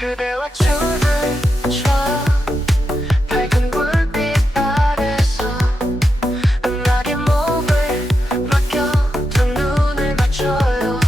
그대와 춤을 춰. 밝은 불빛 아래서 음악에 몸을 맡겨 두 눈을 맞춰요.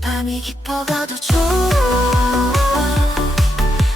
밤이 깊어가도 좋아.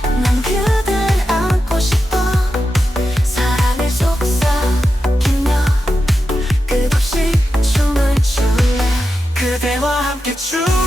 난 그댈 안고 싶어. 사랑을 속삭이며 끝없이 춤을 출래 그대와 함께 춤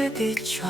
우리를 비춰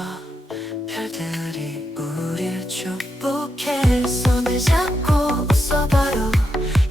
별들이 우리를 축복해 손을 잡고 웃어봐요.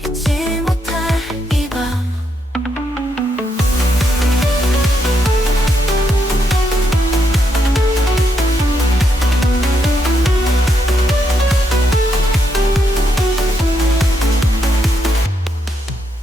잊지 못할 이밤.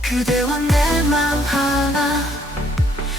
그대와 내 맘 하나.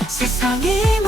세상이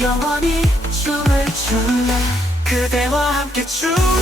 영원히 춤을 출래. 그대와 함께 춤을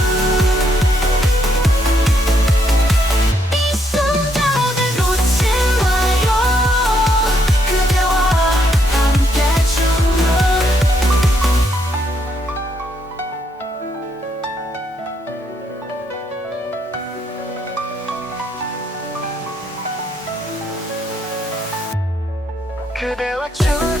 그대와 춤을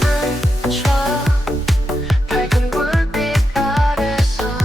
춰. 밝은 불빛 아래서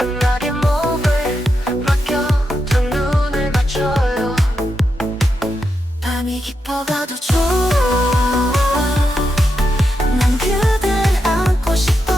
음악에 몸을 맡겨 두 눈을 맞춰요. 밤이 깊어가도 좋아. 난 그댈 안고 싶어.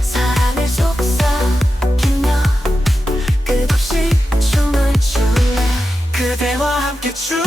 사랑을 속삭이며 끝없이 춤을 출래 그대와 함께 춤